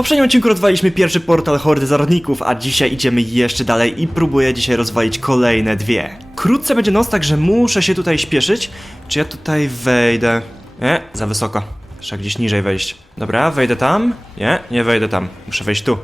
poprzednim odcinku rozwaliliśmy pierwszy portal Hordy Zarodników, a dzisiaj idziemy jeszcze dalej i próbuję dzisiaj rozwalić kolejne dwie. Krótce będzie noc, także muszę się tutaj śpieszyć. Czy ja tutaj wejdę? Nie, za wysoko. Trzeba gdzieś niżej wejść. Dobra, wejdę tam. Nie, nie wejdę tam. Muszę wejść tu.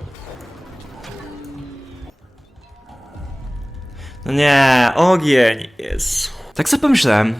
No nie, ogień jest. Tak sobie pomyślałem.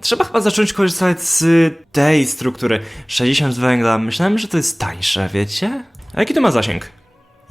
Trzeba chyba zacząć korzystać z tej struktury. 60 z węgla. Myślałem, że to jest tańsze, wiecie? A jaki to ma zasięg?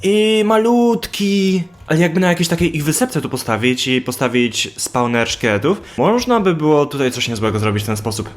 I malutki. Ale jakby na jakiejś takiej ich wysepce tu postawić i postawić spawner szkieletów, można by było tutaj coś niezłego zrobić w ten sposób.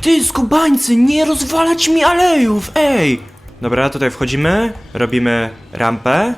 Ty, skubańcy, nie rozwalać mi alejów, ej! Dobra, tutaj wchodzimy, robimy rampę.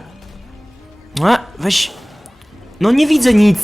A, weź, no nie widzę nic!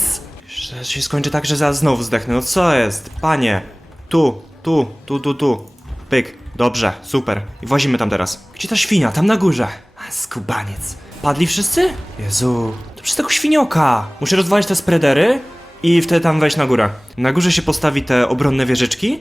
Że się skończy tak, że zaraz znowu zdechnę. No co jest? Panie! Tu, tu, tu, tu, tu. Pyk. Dobrze, super. I włazimy tam teraz. Gdzie ta świnia? Tam na górze. A, skubaniec. Padli wszyscy? Jezu. To przez tego świnioka. Muszę rozwalić te spreadery i wtedy tam wejść na górę. Na górze się postawi te obronne wieżyczki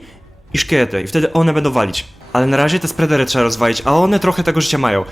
i szkielety i wtedy one będą walić. Ale na razie te spreadery trzeba rozwalić, a one trochę tego życia mają.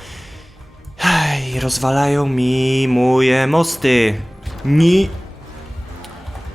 Hej, rozwalają mi moje mosty. Ni...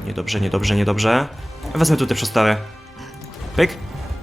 Niedobrze, niedobrze, niedobrze. Wezmę tutaj przestawę. Pyk.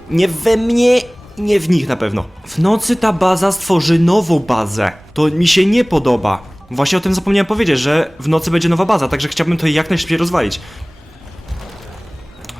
Nie we mnie, nie w nich na pewno. W nocy ta baza stworzy nową bazę. To mi się nie podoba. Właśnie o tym zapomniałem powiedzieć, że w nocy będzie nowa baza, także chciałbym to jak najszybciej rozwalić.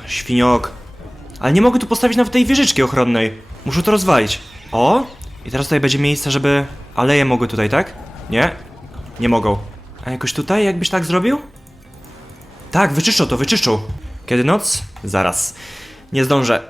Świniok. Ale nie mogę tu postawić nawet tej wieżyczki ochronnej. Muszę to rozwalić. O! I teraz tutaj będzie miejsce, żeby... Aleje mogły tutaj, tak? Nie? Nie mogą. A jakoś tutaj, jakbyś tak zrobił? Tak, wyczyszczą to, wyczyszczą. Kiedy noc? Zaraz. Nie zdążę.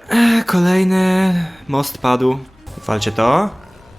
Kolejny most padł. Walcie to.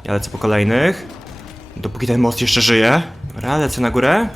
Ja lecę po kolejnych. Dopóki ten most jeszcze żyje. Dobra, lecę na górę.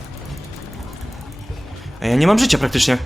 A ja nie mam życia praktycznie.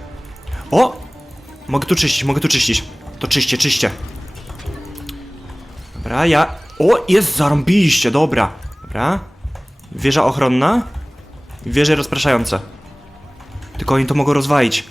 O! Mogę tu czyścić, mogę tu czyścić. To czyście, czyście. Dobra, ja... O, jest zarąbiście, dobra. Dobra. Wieża ochronna. Wieże rozpraszające. Tylko oni to mogą rozwalić.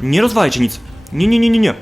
Nie rozwalajcie nic. Nie, nie, nie, nie, nie.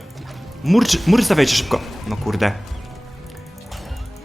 Mur, mury stawiajcie szybko. No kurde.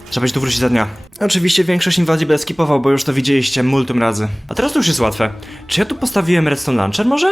Trzeba będzie tu wrócić za dnia. Oczywiście większość inwazji będę skipował, bo już to widzieliście multum razy. A teraz to już jest łatwe. Czy ja tu postawiłem redstone launcher może?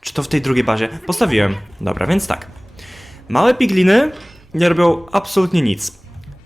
Czy to w tej drugiej bazie? Postawiłem. Dobra, więc tak. Małe pigliny nie robią absolutnie nic.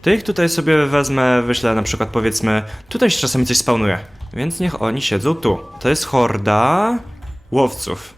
Tych tutaj sobie wezmę, wyślę na przykład powiedzmy, tutaj się czasami coś spawnuje. Więc niech oni siedzą tu. To jest horda łowców.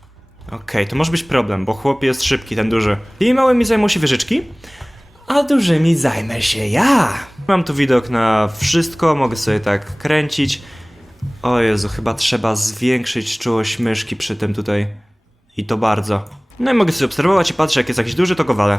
Okej, to może być problem, bo chłop jest szybki, ten duży. I małymi zajmą się wieżyczki, a dużymi zajmę się ja. Mam tu widok na wszystko, mogę sobie tak kręcić. O Jezu, chyba trzeba zwiększyć czułość myszki przy tym tutaj. I to bardzo. No i mogę sobie obserwować i patrzę, jak jest jakiś duży, to go walę.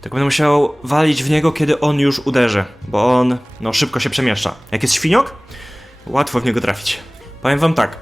Tylko będę musiał walić w niego, kiedy on już uderzy, bo on, no, szybko się przemieszcza. Jak jest świniok, łatwo w niego trafić. Powiem wam tak,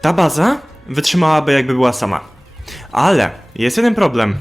ta baza wytrzymałaby jakby była sama. Ale jest jeden problem.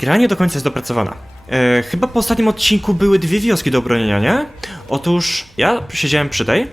Gra nie do końca jest dopracowana. E, chyba po ostatnim odcinku były dwie wioski do obronienia, nie? Otóż ja siedziałem przy tej,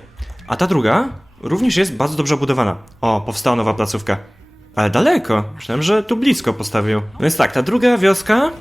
a ta druga również jest bardzo dobrze obudowana. O, powstała nowa placówka. Ale daleko. Myślałem, że tu blisko postawił. No więc tak, ta druga wioska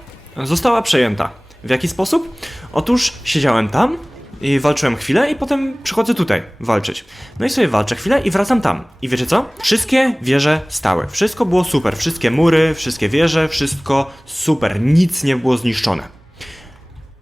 została przejęta. W jaki sposób? Otóż siedziałem tam i walczyłem chwilę i potem przychodzę tutaj walczyć. No i sobie walczę chwilę i wracam tam. I wiecie co? Wszystkie wieże stały. Wszystko było super. Wszystkie mury, wszystkie wieże, wszystko super. Nic nie było zniszczone.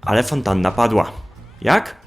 Ale fontanna padła. Jak?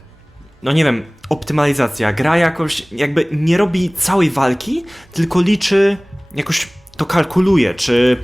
no nie wiem, optymalizacja. Gra jakoś jakby nie robi całej walki, tylko liczy, jakoś to kalkuluje, czy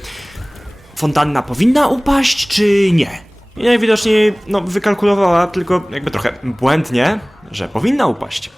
fontanna powinna upaść, czy nie. I najwidoczniej, no, wykalkulowała tylko jakby trochę błędnie, że powinna upaść.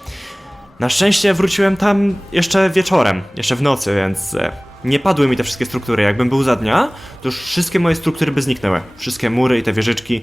Na szczęście wróciłem tam jeszcze wieczorem, jeszcze w nocy, więc e, nie padły mi te wszystkie struktury. Jakbym był za dnia, to już wszystkie moje struktury by zniknęły. Wszystkie mury i te wieżyczki.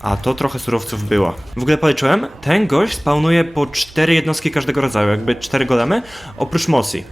A to trochę surowców było. W ogóle policzyłem, ten gość spawnuje po cztery jednostki każdego rodzaju, jakby cztery golemy, oprócz Mosi.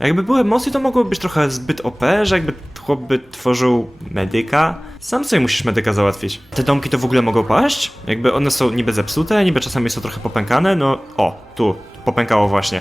Jakby były Mosi, to mogłoby być trochę zbyt OP, że jakby chłop tworzył medyka. Sam sobie musisz medyka załatwić. Te domki to w ogóle mogą paść? Jakby one są niby zepsute, niby czasami są trochę popękane, no o, tu, popękało właśnie.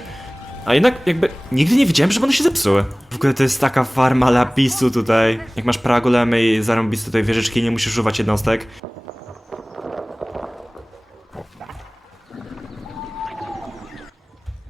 A jednak jakby nigdy nie widziałem, żeby one się zepsuły. W ogóle to jest taka farma lapisu tutaj. Jak masz pragolemy i zarąbiste tutaj wieżyczki, nie musisz używać jednostek.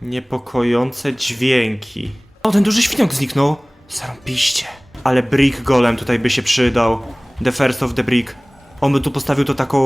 Niepokojące dźwięki. O, ten duży świniok zniknął. Zarąbiście. Ale brick golem tutaj by się przydał. The first of the brick. On by tu postawił to taką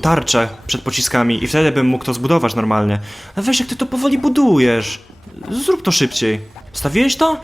tarczę przed pociskami i wtedy bym mógł to zbudować normalnie. A weź jak ty to powoli budujesz. Zrób to szybciej. Stawiłeś to?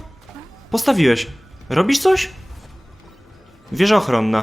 Postawiłeś. Robisz coś? Wieża ochronna.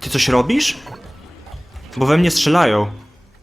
Ty coś robisz? Bo we mnie strzelają.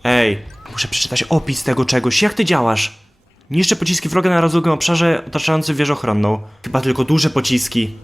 Ej, muszę przeczytać opis tego czegoś. Jak ty działasz? Niszczę pociski wroga na rozległym obszarze otaczającym wieżę ochronną. Chyba tylko duże pociski.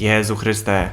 Jezu Chryste.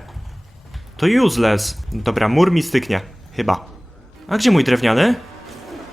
To useless. Dobra, mur mi styknie. Chyba. A gdzie mój drewniany?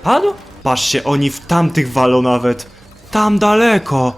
Padł? Patrzcie, oni w tamtych walą nawet. Tam daleko.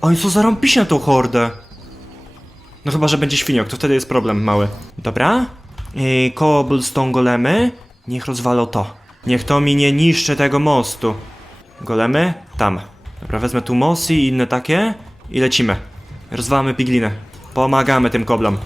Oni są zarąbiście na tą hordę. No chyba, że będzie świniok, to wtedy jest problem mały. Dobra. Yy, cobblestone golemy. Niech rozwalą to. Niech to mi nie niszczy tego mostu. Golemy? Tam. Dobra, wezmę tu mosy i inne takie. I lecimy. Rozwalamy piglinę. Pomagamy tym koblom.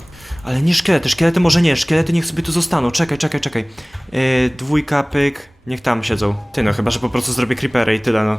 Ale nie szkielety, szkielety może nie, szkielety niech sobie tu zostaną. Czekaj, czekaj, czekaj. Yy, dwójka, pyk. Niech tam siedzą. Ty no, chyba, że po prostu zrobię creepery i tyle no.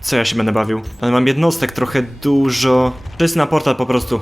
Co ja się będę bawił? Ale mam jednostek trochę dużo. Jest na portal po prostu.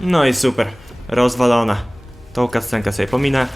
No i super. Rozwalona. Tą cutscenkę sobie pominę.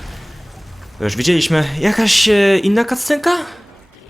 Już widzieliśmy. Jakaś e, inna cutscenka?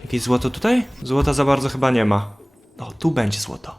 Jakieś złoto tutaj? Złota za bardzo chyba nie ma. O, tu będzie złoto.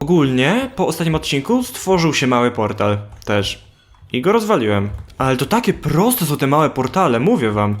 Ogólnie, po ostatnim odcinku stworzył się mały portal. Też. I go rozwaliłem. Ale to takie proste są te małe portale, mówię wam.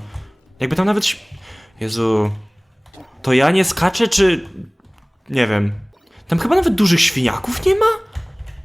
Jakby tam nawet... Jezu... To ja nie skaczę, czy... Nie wiem. Tam chyba nawet dużych świniaków nie ma?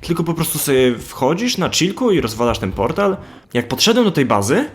Tylko po prostu sobie wchodzisz na chillku i rozwalasz ten portal. Jak podszedłem do tej bazy,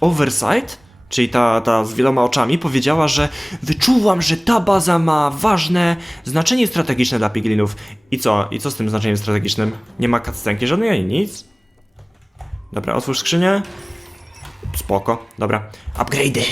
Oversight, czyli ta, ta z wieloma oczami, powiedziała, że wyczuwam, że ta baza ma ważne znaczenie strategiczne dla piglinów. I co? I co z tym znaczeniem strategicznym? Nie ma cutscenki żadnej ani nic? Dobra, otwórz skrzynię. Spoko, dobra. Upgrade'y!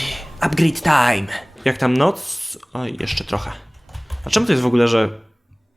Upgrade time! Jak tam noc? Oj, jeszcze trochę. A czemu to jest w ogóle, że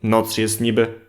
noc jest niby?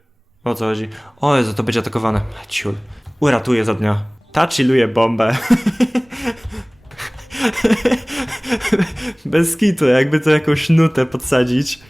O co chodzi? O Jezu, to będzie atakowane. Ciul. Uratuję za dnia. Ta chilluje bombę. Bez kitu, jakby to jakąś nutę podsadzić.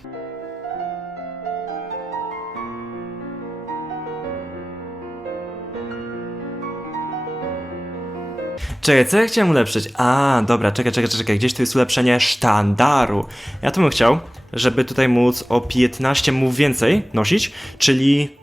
Czekaj, co ja chciałem ulepszyć? A, dobra, czekaj, czekaj, czekaj, gdzieś tu jest ulepszenie sztandaru. Ja to bym chciał, żeby tutaj móc o 15 mów więcej nosić, czyli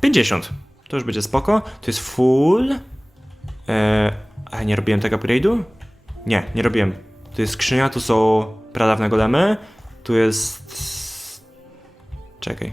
50. To już będzie spoko. To jest full. Eee, a nie robiłem tego upgrade'u? Nie, nie robiłem. Tu jest skrzynia, tu są pradawne golemy. Tu jest... Czekaj.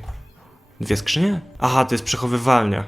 Dwie skrzynie? Aha, to jest przechowywalnia.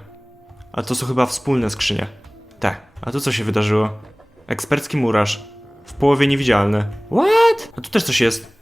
A to są chyba wspólne skrzynie. Tak. A tu co się wydarzyło? Ekspercki murarz. W połowie niewidzialny. What? A tu też coś jest.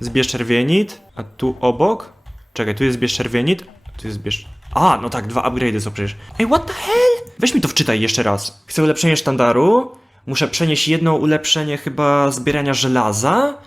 Zbierz czerwienit. A tu obok? Czekaj, tu jest zbierz czerwienit. Tu jest zbierz... A, no tak, dwa upgrade'y są przecież. Ej, what the hell? Weź mi to wczytaj jeszcze raz. Chcę ulepszenie sztandaru. Muszę przenieść jedno ulepszenie chyba zbierania żelaza,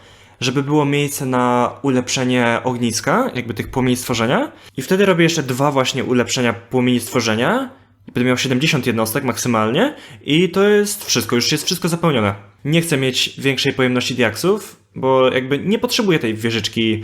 żeby było miejsce na ulepszenie ogniska, jakby tych płomieni stworzenia. I wtedy robię jeszcze dwa właśnie ulepszenia płomieni stworzenia. Będę miał 70 jednostek maksymalnie i to jest wszystko, już jest wszystko zapełnione. Nie chcę mieć większej pojemności diaksów, bo jakby nie potrzebuję tej wieżyczki,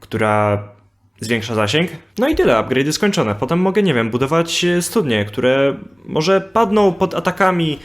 która zwiększa zasięg. No i tyle, upgrade'y skończone. Potem mogę, nie wiem, budować e, studnie, które może padną pod atakami.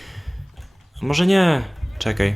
Może nie. Czekaj.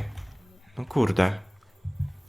No kurde.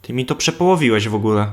Ty mi to przepołowiłeś w ogóle.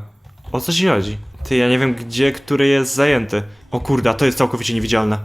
O co ci chodzi? Ty, ja nie wiem gdzie, który jest zajęty. O kurde, to jest całkowicie niewidzialne.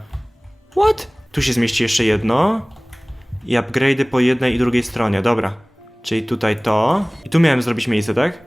What? Tu się zmieści jeszcze jedno. I upgrade'y po jednej i drugiej stronie, dobra. Czyli tutaj to. I tu miałem zrobić miejsce, tak?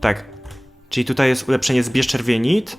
Tak. Czyli tutaj jest ulepszenie zbierz czerwienit.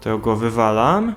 To go wywalam.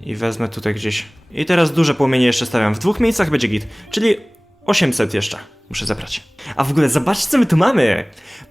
I wezmę tutaj gdzieś. I teraz duże płomienie jeszcze stawiam. W dwóch miejscach będzie git. Czyli 800 jeszcze. Muszę zebrać. A w ogóle zobaczcie co my tu mamy.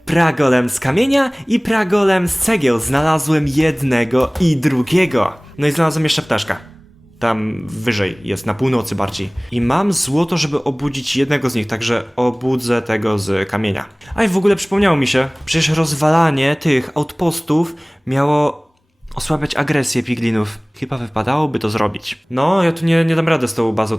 Pragolem z kamienia i pragolem z cegieł. Znalazłem jednego i drugiego. No i znalazłem jeszcze ptaszka. Tam wyżej, jest na północy bardziej. I mam złoto, żeby obudzić jednego z nich, także obudzę tego z kamienia. A i w ogóle przypomniało mi się, przecież rozwalanie tych outpostów miało osłabiać agresję piglinów. Chyba wypadałoby to zrobić. No, ja tu nie, nie dam rady z tą bazą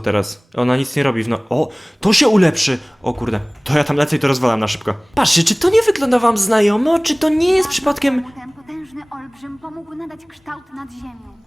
teraz. Ona nic nie robi. No, o, to się ulepszy! O kurde, to ja tam i to rozwalam na szybko. Patrzcie, czy to nie wygląda wam znajomo? Czy to nie jest przypadkiem... Potężny olbrzym pomógł nadać kształt nad ziemią.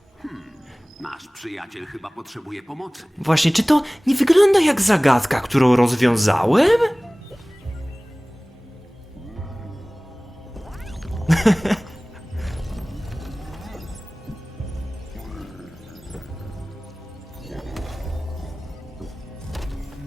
Nasz przyjaciel chyba potrzebuje pomocy. Właśnie, czy to nie wygląda jak zagadka, którą rozwiązałem?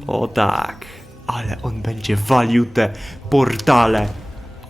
o tak, ale on będzie walił te portale,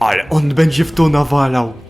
ale on będzie w to nawalał.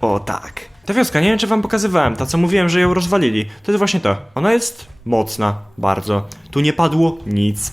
O tak. Ta wioska, nie wiem czy wam pokazywałem, ta co mówiłem, że ją rozwalili. To jest właśnie to. Ona jest mocna, bardzo. Tu nie padło nic.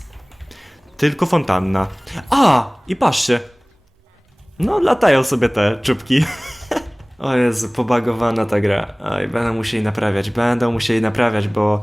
Tylko fontanna. A! I patrzcie. No, latają sobie te czubki. o Jezu, pobagowana ta gra. Oj, będą musieli naprawiać, będą musieli naprawiać, bo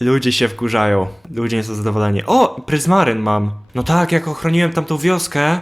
ludzie się wkurzają. Ludzie nie są zadowoleni. O! Pryzmaryn mam. No tak, jak ochroniłem tamtą wioskę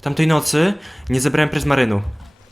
tamtej nocy, nie zebrałem pryzmarynu.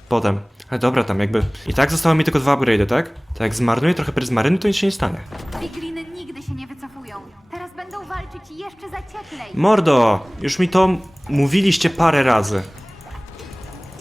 Potem. Ale dobra, tam jakby... I tak zostało mi tylko dwa upgrade'y, tak? Tak jak zmarnuję trochę pryzmarynu, to nic się nie stanie. Pigliny nigdy się nie wycofują. Teraz będą walczyć jeszcze zacieplej. Mordo! Już mi to mówiliście parę razy.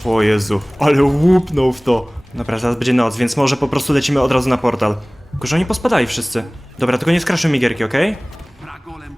O Jezu, ale łupnął w to. Dobra, zaraz będzie noc, więc może po prostu lecimy od razu na portal. Tylko, że oni pospadali wszyscy. Dobra, tylko nie skraszuj mi gierki, okej?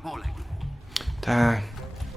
Poległ. Tak,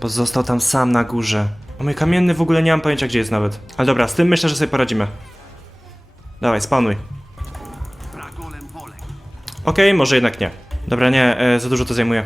bo został tam sam na górze. A mój kamienny w ogóle nie mam pojęcia gdzie jest nawet. Ale dobra, z tym myślę, że sobie poradzimy. Dawaj, spanuj. Okej, może jednak nie. Dobra, nie, e, za dużo to zajmuje.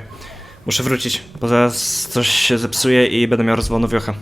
Muszę wrócić, bo zaraz coś się zepsuje i będę miał rozwaloną wiochę.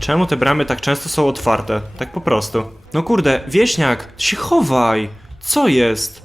Czemu te bramy tak często są otwarte? Tak po prostu. No kurde, wieśniak, się chowaj! Co jest?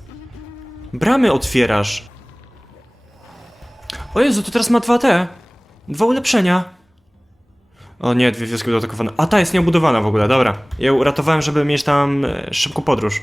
Bramy otwierasz. O Jezu, to teraz ma dwa te. Dwa ulepszenia. O nie, dwie wioski były atakowane. A ta jest nieobudowana w ogóle, dobra. Ja uratowałem, żeby mieć tam e, szybką podróż.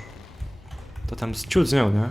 To tam z ciut z nią, nie?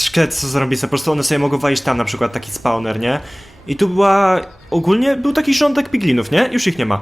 Szkielet co zrobi sobie, po prostu one sobie mogą wejść tam, na przykład taki spawner, nie? I tu była... ogólnie był taki rządek piglinów, nie? Już ich nie ma.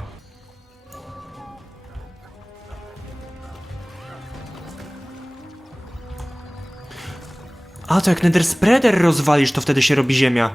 A, to jak Nether Spreader rozwalisz, to wtedy się robi ziemia.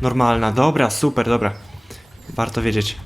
Normalna, dobra, super, dobra. Warto wiedzieć.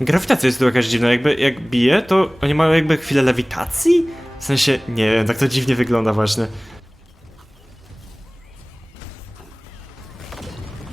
Grawitacja jest tu jakaś dziwna, jakby jak bije, to oni mają jakby chwilę lewitacji? W sensie, nie wiem, tak to dziwnie wygląda właśnie.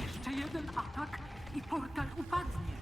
Jeszcze jeden atak i portal upadnie.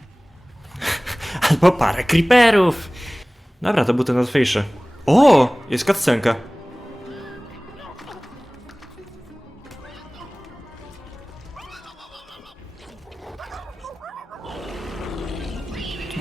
Albo parę creeperów. Dobra, to był ten łatwiejszy. O, jest cutscenka.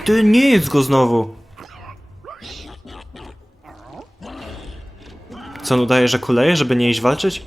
Ty nie jedz go znowu. Co on udaje, że kuleje, żeby nie iść walczyć?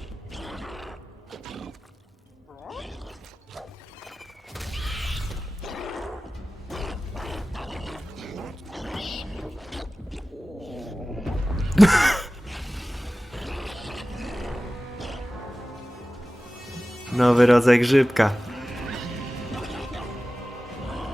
Nowy rodzaj grzybka.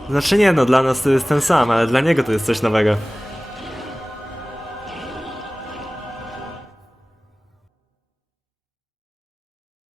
Znaczy nie no, dla nas to jest ten sam, ale dla niego to jest coś nowego.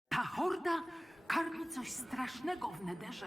Ta horda karmi coś strasznego w nederze.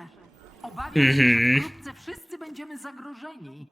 Obawiam się, że wkrótce wszyscy będziemy zagrożeni.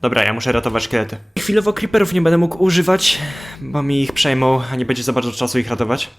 Dobra, ja muszę ratować szkielety. Chwilowo creeperów nie będę mógł używać, bo mi ich przejmą, a nie będzie za bardzo czasu ich ratować.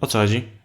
O co chodzi?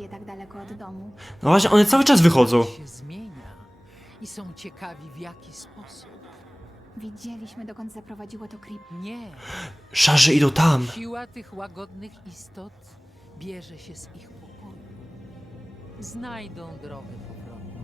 Dziwne widzieć je tak daleko od domu. No właśnie, one cały czas wychodzą. się zmienia i są ciekawi w jaki sposób. Widzieliśmy, dokąd zaprowadziło to creep. Nie, Szarze idą tam. siła tych łagodnych istot bierze się z ich pokoju. Znajdą drogę powrotną.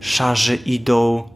Szarzy idą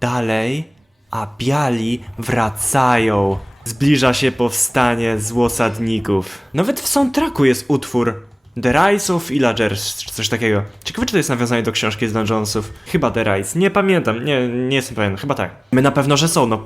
dalej, a biali wracają. Zbliża się powstanie złosadników. Nawet w soundtracku jest utwór. The Rise of Villagers, czy coś takiego. Ciekawe, czy to jest nawiązanie do książki z Dungeonsów. Chyba The Rise, nie pamiętam, nie, nie jestem pewien, chyba tak. My na pewno, że są, no.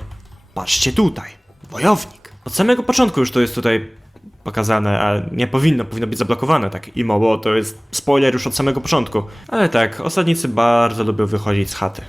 Patrzcie tutaj, wojownik. Od samego początku już to jest tutaj pokazane, a nie powinno, powinno być zablokowane, tak imo, bo to jest spoiler już od samego początku. Ale tak, osadnicy bardzo lubią wychodzić z chaty.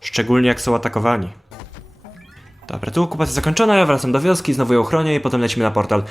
Szczególnie jak są atakowani. Dobra, tu okupacja zakończona, ja wracam do wioski, znowu ją chronię i potem lecimy na portal.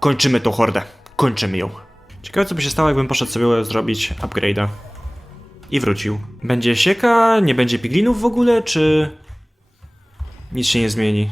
Kończymy tą hordę. Kończymy ją. Ciekawe co by się stało, jakbym poszedł sobie zrobić upgrade'a. I wrócił. Będzie sieka, nie będzie piglinów w ogóle, czy... Nic się nie zmieni.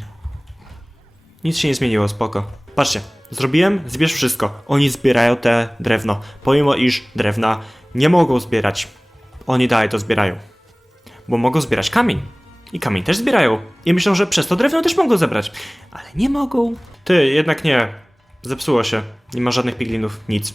Nic się nie zmieniło, spoko. Patrzcie, zrobiłem, zbierz wszystko. Oni zbierają te drewno, pomimo iż drewna nie mogą zbierać. Oni dalej to zbierają. Bo mogą zbierać kamień. I kamień też zbierają. I myślą, że przez to drewno też mogą zebrać. Ale nie mogą. Ty, jednak nie. Zepsuło się. Nie ma żadnych piglinów. Nic.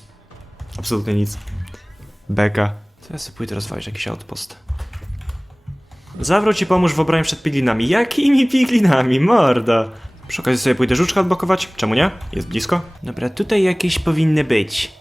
Absolutnie nic. Beka. To ja sobie pójdę rozwalić jakiś outpost. Zawróć i pomóż w obronie przed piglinami. Jakimi piglinami? Mordo. Przy okazji sobie pójdę żuczkę odblokować. Czemu nie? Jest blisko. Dobra, tutaj jakieś powinny być.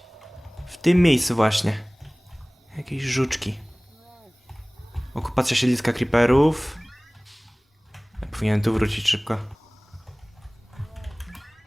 W tym miejscu właśnie. Jakieś żuczki. Okupacja siedliska creeperów. Ja powinienem tu wrócić szybko.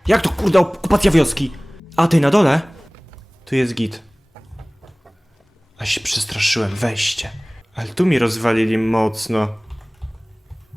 Jak to kurde okupacja wioski? A ty na dole? Tu jest git. A się przestraszyłem, wejście. Ale tu mi rozwalili mocno.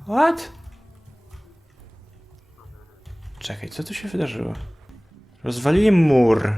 What? Czekaj, co tu się wydarzyło? Rozwalili mur.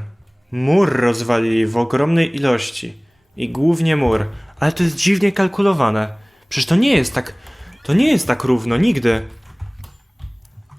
Mur rozwalili w ogromnej ilości. I głównie mur. Ale to jest dziwnie kalkulowane. Przecież to nie jest tak. To nie jest tak równo, nigdy.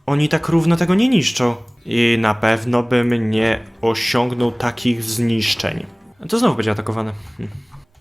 Oni tak równo tego nie niszczą. I na pewno bym nie osiągnął takich zniszczeń. To znowu będzie atakowane. Hm.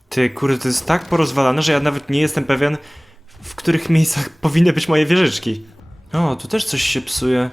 Ty, kurde, to jest tak porozwalane, że ja nawet nie jestem pewien, w których miejscach powinny być moje wieżyczki. O, tu też coś się psuje.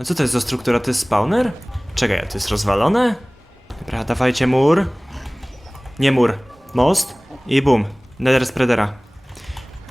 A co to jest za struktura? To jest spawner? Czekaj, to jest rozwalone? Dobra, dawajcie mur. Nie mur. Most. I bum. Nether spreadera.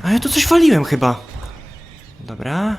A ja tu coś waliłem chyba. Dobra.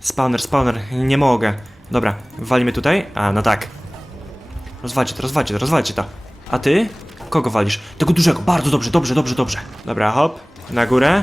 Spawner, spawner. Nie mogę. Dobra, walimy tutaj. A, no tak. Rozwalcie to, rozwalcie to, rozwalcie to. A ty? Kogo walisz? Tego dużego. Bardzo dobrze, dobrze, dobrze, dobrze. Dobra, hop. Na górę.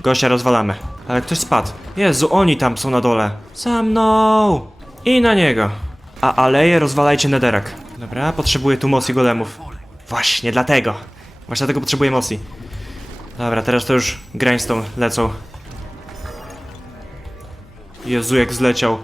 Gościa rozwalamy. Ale ktoś spadł. Jezu, oni tam są na dole. Za mną! I na niego. A aleje rozwalajcie nederek. Dobra, potrzebuję tu mocy golemów. Właśnie dlatego. Właśnie dlatego potrzebuję mocy. Dobra, teraz to już grindstone lecą. Jezu, jak zleciał.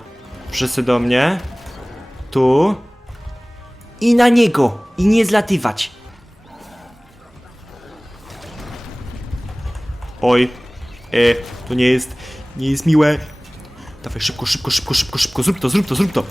Wszyscy do mnie. Tu. I na niego! I nie zlatywać. Oj. E, to nie jest. Nie jest miłe. Dawaj szybko, szybko, szybko, szybko, szybko. Zrób to, zrób to, zrób to.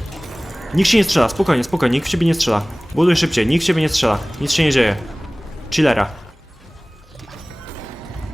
Nikt się nie strzela, spokojnie, spokojnie, nikt w ciebie nie strzela. Buduj szybciej, nikt w ciebie nie strzela. Nic się nie dzieje. Chillera.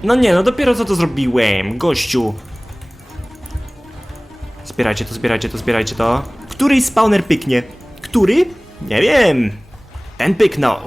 No nie, no dopiero co to zrobiłem, gościu. Zbierajcie to, zbierajcie to, zbierajcie to. Który spawner pyknie? Który? Nie wiem. Ten pyknął.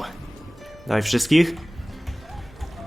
Dawaj wszystkich.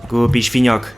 Głupi świniok.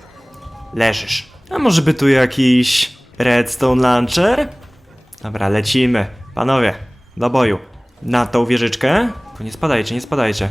Leżysz. A może by tu jakiś redstone launcher? Dobra, lecimy. Panowie, do boju. Na tą wieżyczkę. Nie spadajcie, nie spadajcie.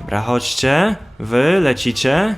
Dobra, chodźcie. Wy lecicie.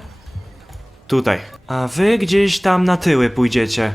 Tutaj. A wy gdzieś tam na tyły pójdziecie.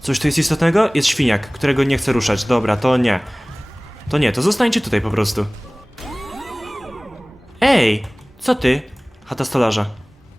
Coś tu jest istotnego? Jest świniak, którego nie chcę ruszać. Dobra, to nie. To nie, to zostańcie tutaj po prostu. Ej! Co ty? Chata stolarza.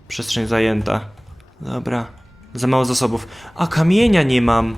Przestrzeń zajęta. Dobra. Za mało zasobów. A kamienia nie mam.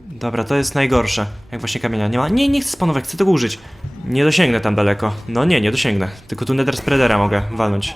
Dobra, to jest najgorsze. Jak właśnie kamienia nie ma. Nie, nie chcę spanować, chcę tego użyć. Nie dosięgnę tam daleko. No nie, nie dosięgnę. Tylko tu Nether Spreadera mogę walnąć.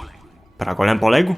Paragolem poległ?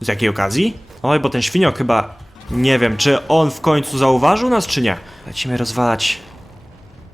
Z jakiej okazji? Oj, bo ten świniok chyba... Nie wiem, czy on w końcu zauważył nas, czy nie. Lecimy rozwalać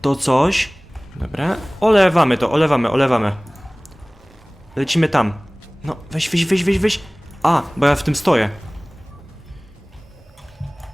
to coś. Dobra. Olewamy to, olewamy, olewamy. Lecimy tam. No, weź, weź, weź, weź, weź. A, bo ja w tym stoję.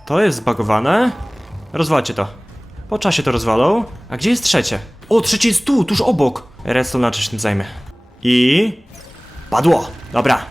To jest zbagowane. Rozwalcie to. Po czasie to rozwalą. A gdzie jest trzecie? O, trzecie jest tu, tuż obok. Redstone Launcher się tym zajmie. I... Padło. Dobra.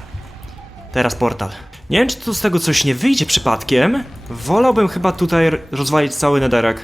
Teraz portal. Nie wiem, czy tu z tego coś nie wyjdzie przypadkiem. Wolałbym chyba tutaj rozwalić cały nederek.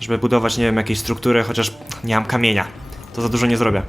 Żeby budować, nie wiem, jakieś struktury, chociaż nie mam kamienia. To za dużo nie zrobię.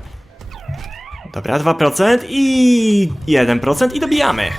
Dobra, 2% i 1% i dobijamy.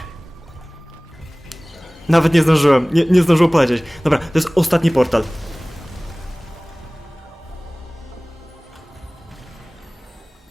Nawet nie zdążyłem, nie, nie zdążyło polecieć. Dobra, to jest ostatni portal.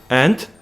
End?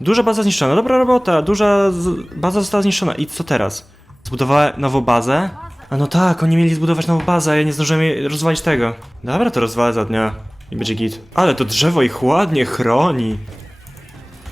Duża baza zniszczona, dobra robota, duża baza została zniszczona. I co teraz? Zbudowała nową bazę? A no tak, oni mieli zbudować nową bazę, a ja nie zdążyłem rozwalić tego. Dobra, to rozwalę za dnia i będzie git. Ale to drzewo ich ładnie chroni.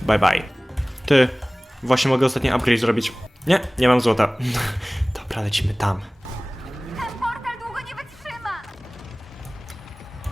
Bye bye. Ty, właśnie mogę ostatni upgrade zrobić. Nie, nie mam złota. Dobra, lecimy tam. Ten portal długo nie wytrzyma!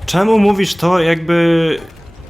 Czemu mówisz to jakby...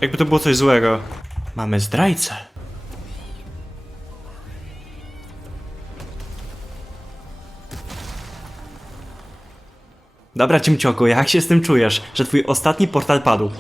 jakby to było coś złego? Mamy zdrajcę. Dobra, Cimcioku, jak się z tym czujesz, że twój ostatni portal padł?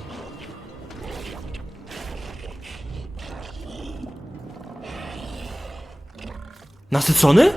Nasycony?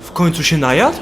W końcu się najadł?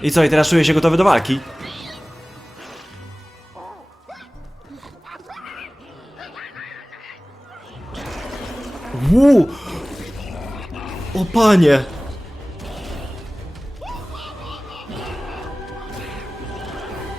I co, i teraz czuję się gotowy do walki? Uuu! O panie!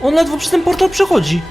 On ledwo przez ten portal przechodzi.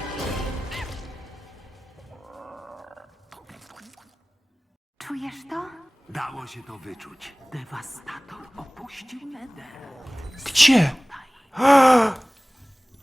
Czujesz to? Dało się to wyczuć. Dewastator opuścił Nether. Gdzie?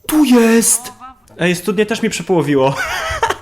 Tu jest! Ej, studnie też mi przepołowiło.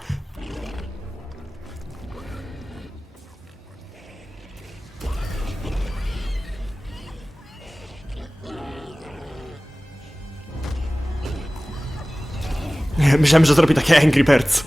Myślałem, że zrobi takie Angry Birds.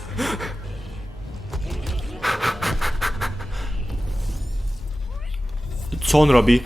Co on robi?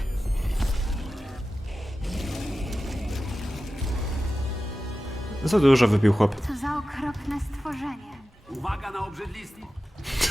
Za dużo wypił chłop. Co za okropne stworzenie. Uwaga na obrzydlistwo.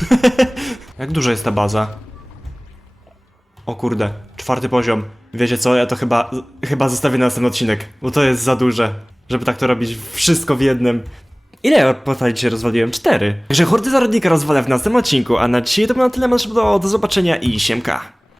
Jak duża jest ta baza? O kurde, czwarty poziom. Wiecie co, ja to chyba, chyba zostawię na następny odcinek, bo to jest za duże, żeby tak to robić wszystko w jednym. Ile ja portali dzisiaj rozwaliłem? Cztery. Także hordy zarodnika rozwalę w następnym odcinku, a na dzisiaj to było na tyle, mam do zobaczenia i siemka.